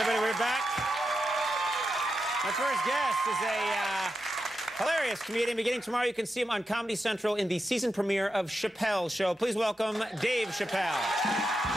Everybody, we're back. My first guest is a uh, hilarious comedian. Beginning tomorrow, you can see him on Comedy Central in the season premiere of Chappelle Show. Please welcome Dave Chappelle.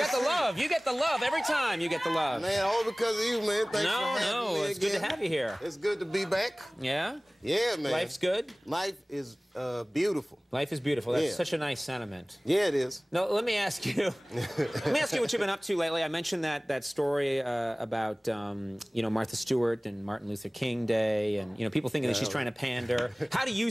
Get the love. You get the love every time. You get the love. Man, all because of you, man. Thanks No, for having no, me it's good to have you here. It's good to be back. Yeah, Yeah, man. life's good. Life is uh, beautiful. Life is beautiful. That's Yeah. such a nice sentiment. Yeah, it is. No, let me ask you. let me ask you what you've been up to lately. I mentioned that that story uh, about um, you know Martha Stewart and Martin Luther King Day, and you know people thinking that she's trying to pander. How do you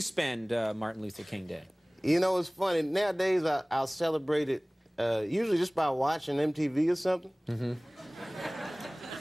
spend uh, Martin Luther King Day? You know, it's funny. Nowadays, I, I'll celebrate it uh, usually just by watching MTV or something. Mm-hmm.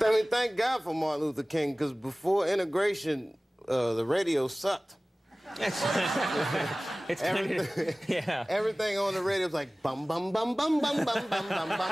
I mean, thank God for Martin Luther King, because before integration, uh, the radio sucked. it's kind of, Everything, yeah. everything on the radio was like bum bum bum bum bum bum bum bum bum bum bum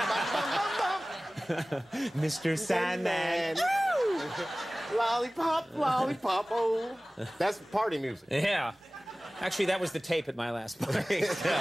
bum Mr. Sandman. lollipop, lollipop, oh. That's party music. Yeah. Actually, that was the tape at my last party. So,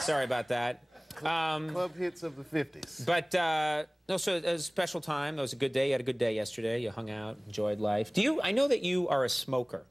sorry about that. Um, Club hits of the 50s. but uh, no, so a special time. It was a good day. You had a good day yesterday. You hung out, enjoyed life. Do you? I know that you are a smoker.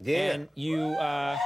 Yeah. And you, uh,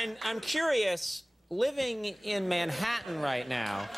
and I'm curious, living in Manhattan right now,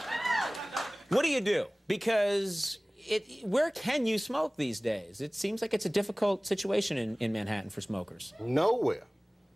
what do you do? Because it, where can you smoke these days? It seems like it's a difficult situation in, in Manhattan for smokers. Nowhere.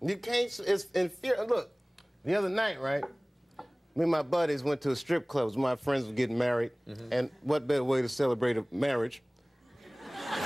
You can't, it's in fear. Look, the other night, right? Me and my buddies went to a strip club. My friends were getting married. Mm-hmm. And what better way to celebrate a marriage?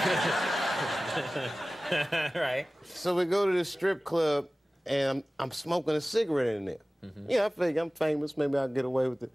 right. So we go to this strip club, and I'm, I'm smoking a cigarette in there. Mm-hmm. Yeah, I figure I'm famous. Maybe I'll get away with it.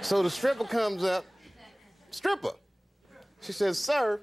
So the stripper comes up. Stripper. She says, Sir,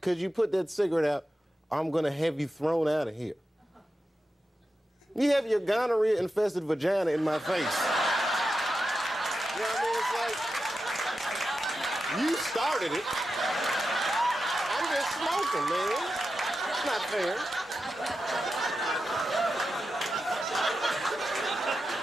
could you put that cigarette out? I'm going to have you thrown out of here. You have your gonorrhea infested vagina in my face. You know what I mean? It's like, you started it. I'm just smoking, man. It's not fair.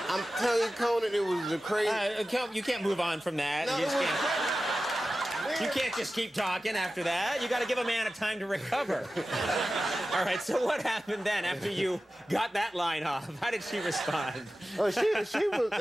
I'm telling you, Conan, it was the crazy. Uh, you can't move on from that. No, you, just can't. You can't just keep talking after that. You got to give a man a time to recover. All right. So what happened then after you got that line off? How did she respond? Oh, she, she was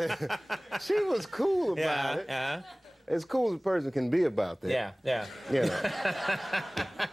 she was cool about Yeah. it. Yeah. As cool as a person can be about that. Yeah. Yeah. You know.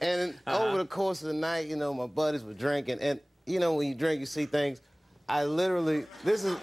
and uh-huh. over the course of the night, you know, my buddies were drinking, and you know, when you drink, you see things. I literally, this is,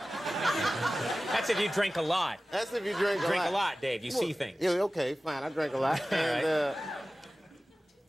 That's if you drink a lot. that's if you drink a Drink lot. a lot, Dave. You see things. Yeah, okay, fine. I drink a lot. and uh,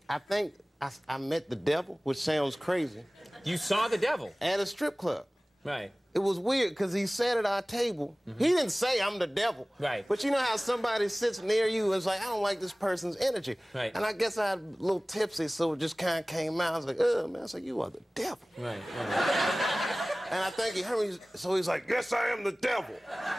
I think I, I met the devil, which sounds crazy, You saw the devil. at a strip club. Right. It was weird because he sat at our table. He didn't say I'm the devil. Right. But you know how somebody sits near you and is like, I don't like this person's energy. Right. And I guess I had a little tipsy, so it just kind of came out. I was like, oh, man. I was like, you are the devil. Right. right. Think he heard me, so he's like, yes, I am the devil.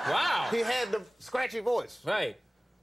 Wow. He had the scratchy voice. Right.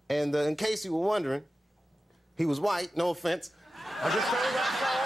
And uh, in case you were wondering, he was white, no offense. I'm just telling you what I saw.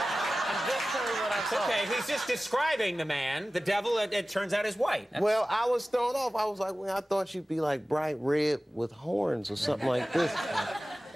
I'm just telling you what I saw. Okay. He's just describing the man. The devil. It, it turns out is white. Well, I was thrown off. I was like, well, I thought you'd be like bright red with horns or something like this.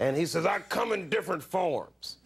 And he says, I come in different forms.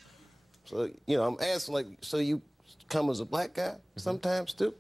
So, you know, I'm asking, like, so you come as a black guy sometimes too?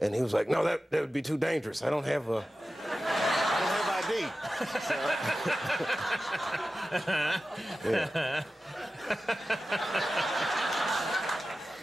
And he was like, no, that, that would be too dangerous. I don't have a, I don't have ID. Yeah.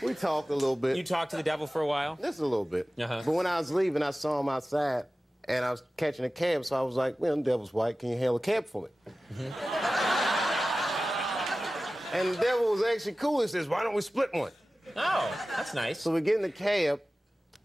We talked a little bit. You talked to the devil for a while. Just a little bit. Uh-huh. But when I was leaving, I saw him outside, and I was catching a cab, so I was like, well, the devil's white. Can you hail a cab for me? and the devil was actually cool. He says, why don't we split one? Oh, that's nice. So we get in the cab.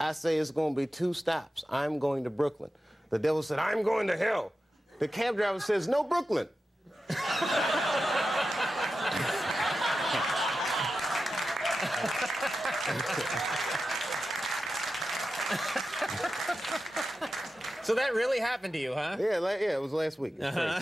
I say it's going to be two stops. I'm going to Brooklyn. The devil said, I'm going to hell. The cab driver says, no, Brooklyn. So that really happened to you, huh? Yeah, yeah, it was last week. Uh-huh.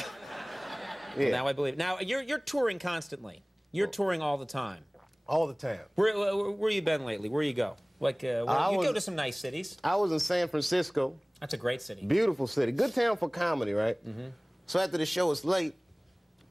Yeah. Now I believe. Now you're you're touring constantly. You're touring all the time. All the time. Where where, where you been lately? Where you go? Like uh, where, you go to some nice cities. I was in San Francisco. That's a great city. Beautiful city. Good town for comedy, right? Mm-hmm. So after the show, it's late,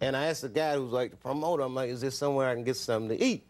and I asked the guy who's like the promoter, I'm like, is there somewhere I can get something to eat?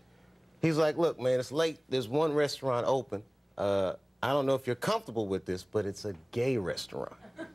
He's like, look, man, it's late. There's one restaurant open. Uh, I don't know if you're comfortable with this, but it's a gay restaurant.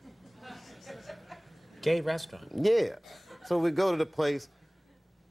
Gay restaurant. Yeah. So we go to the place.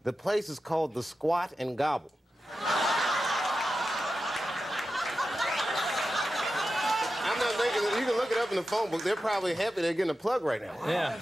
The place is called the Squat and Gobble. I'm not thinking. You can look it up in the phone book. They're probably happy they're getting a plug right now. Yeah.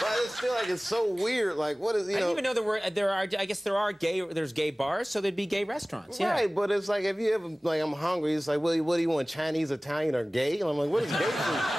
But I just feel like it's so weird. Like, what is you I know? didn't even know there were there are. I guess there are gay. There's gay bars, so there'd be gay restaurants. Yeah. Right, but it's like if you ever like I'm hungry, it's like, well, what do you want? Chinese, Italian, or gay? And I'm like, what is gay food?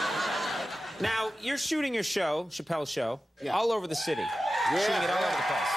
Now you're shooting your show, Chappelle's show, Yeah. all over the city. Yeah, shooting it all yeah. over the place.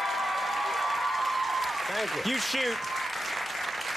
Thank you. You shoot.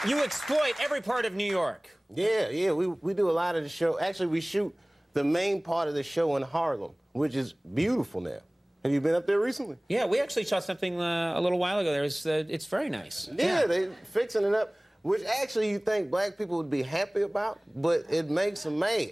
You exploit every part of New York. Yeah, yeah, we, we do a lot of the show. Actually, we shoot the main part of the show in Harlem, which is beautiful now. Have you been up there recently? Yeah, we actually shot something uh, a little while ago. There's, uh, it's very nice. Yeah, they're fixing it up, which actually you think black people would be happy about, but it makes them mad.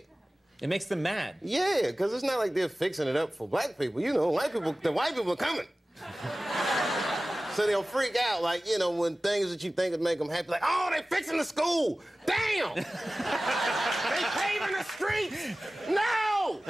It makes them mad. Yeah, because it's not like they're fixing it up for black people. You know, white people, the white people are coming. So they'll freak out, like, you know, when things that you think would make them happy, like, oh, they fixing the school. Damn! they paving the streets. No!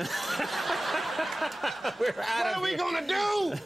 We're What out are of we gonna do?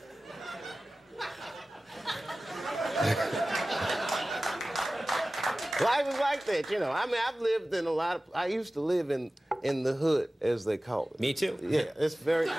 Life is like that, you know. I mean, I've lived in a lot of. I used to live in in the hood, as they call it. Me too. Yeah, it's very.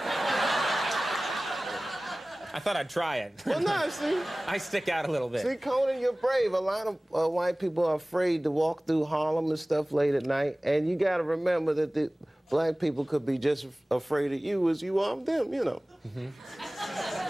I thought I'd try it. Well, no, see, I stick out a little bit. see, Conan, you're brave. A lot of uh, white people are afraid to walk through Harlem and stuff late at night, and you got to remember that the black people could be just afraid of you as you are of them, you know. A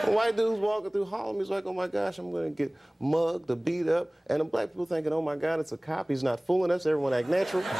white dude's walking through Harlem, he's like, oh my gosh, I'm gonna get mugged or beat up. And the black people thinking, oh my God, it's a cop, he's not fooling us, everyone act natural.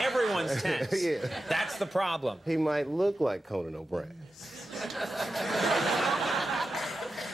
Everyone's tense. Yeah. That's the problem. he might look like Conan O'Brien.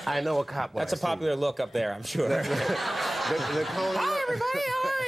I know a cop. That's a popular look up there, I'm sure. The, the Conan Hi, everybody. How are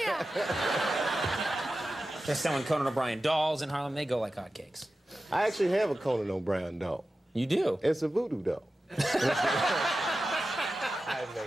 you? They're selling Conan O'Brien dolls in Harlem. They go like hotcakes. I actually have a Conan O'Brien doll. You do. It's a voodoo doll.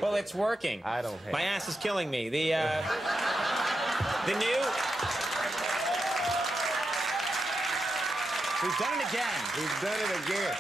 Well, it's working. I don't have My ass is killing me. The uh, the new. We've done it again. We've done it again.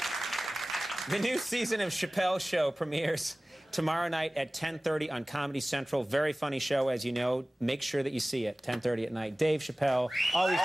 The new season of Chappelle's Show premieres tomorrow night at 10:30 on Comedy Central. Very funny show, as you know. Make sure that you see it 10:30 at night. Dave Chappelle, always.